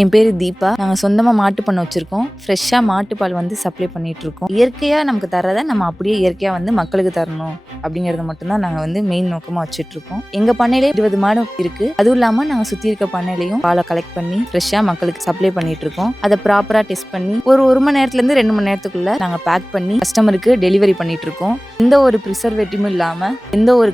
என் பேர் தீபா. நாங்கள் சொந்தமாக மாட்டு பண்ண வச்சுருக்கோம். ஃப்ரெஷ்ஷாக மாட்டுப்பால் வந்து சப்ளை பண்ணிகிட்ருக்கோம் இருக்கோம். இயற்கையாக நமக்கு தரதை நம்ம அப்படியே இயற்கையாக வந்து மக்களுக்கு தரணும் அப்படிங்கிறத மட்டும்தான் நாங்கள் வந்து மெயின் நோக்கமாக வச்சுட்ருக்கோம் எங்கள் பண்ணையிலே இருபது மாடு இருக்குது அதுவும் இல்லாமல் நாங்கள் சுற்றி இருக்க பண்ணையிலையும் பாலை கலெக்ட் பண்ணி ஃப்ரெஷ்ஷாக மக்களுக்கு சப்ளை பண்ணிட்டு இருக்கோம். அதை ப்ராப்பராக டெஸ்ட் பண்ணி ஒரு ஒரு மணி நேரத்துலேருந்து ரெண்டு மணி நேரத்துக்குள்ளே நாங்கள் பேக் பண்ணி கஸ்டமருக்கு டெலிவரி பண்ணிட்டு இருக்கோம். எந்த ஒரு ப்ரிசர்வேட்டிவும் இல்லாமல் எந்த ஒரு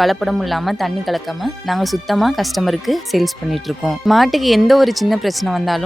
கலப்படமும் இல்லாமல் தண்ணி கலக்காமல் நாங்கள் சுத்தமாக கஸ்டமருக்கு சேல்ஸ் பண்ணிகிட்டு இருக்கோம். மாட்டுக்கு எந்த ஒரு சின்ன பிரச்சனை வந்தாலும்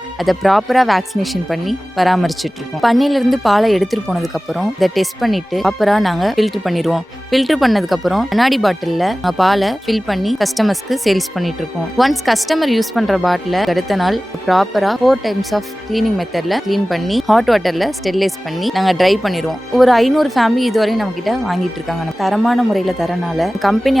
அதை ப்ராப்பராக வேக்சினேஷன் பண்ணி பராமரிச்சுட்டு இருக்கோம். பண்ணையிலிருந்து பாலை எடுத்துட்டு போனதுக்கு அப்புறம் இதை டெஸ்ட் பண்ணிட்டு ப்ராப்பராக நாங்கள் ஃபில்டர் பண்ணிடுவோம். ஃபில்டர் பண்ணதுக்கப்புறம் கண்ணாடி பாட்டிலில் பாலை ஃபில் பண்ணி கஸ்டமர்ஸ்க்கு சேல்ஸ் பண்ணிட்டு இருக்கோம் ஒன்ஸ் கஸ்டமர் யூஸ் பண்ற பாட்டில அடுத்த நாள் ப்ராப்பராக ஃபோர் டைம்ஸ் ஆஃப் கிளீனிங் மெத்தட்ல க்ளீன் பண்ணி ஹாட் வாட்டர்ல ஸ்டெரிலைஸ் பண்ணி நாங்கள் ட்ரை பண்ணிடுவோம் ஒரு ஐநூறு ஃபேமிலி இதுவரையும் நம்ம கிட்ட வாங்கிட்டு இருக்காங்க. நம்ம தரமான முறையில் தரனால கம்பெனி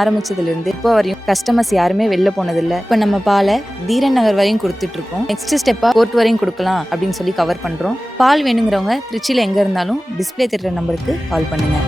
ஆரம்பிச்சதுல இருந்து இப்போ வரையும் கஸ்டமர்ஸ் யாருமே வெளில போனதில்லை. இப்போ நம்ம பாலை தீரன் நகர் வரையும் கொடுத்துட்டு இருக்கோம் நெக்ஸ்ட் ஸ்டெப்பா கோர்ட் வரையும் கொடுக்கலாம் அப்படின்னு சொல்லி கவர் பண்றோம். பால் வேணுங்கிறவங்க திருச்சியில எங்க இருந்தாலும் டிஸ்ப்ளே தெரியுற நம்பருக்கு கால் பண்ணுங்க.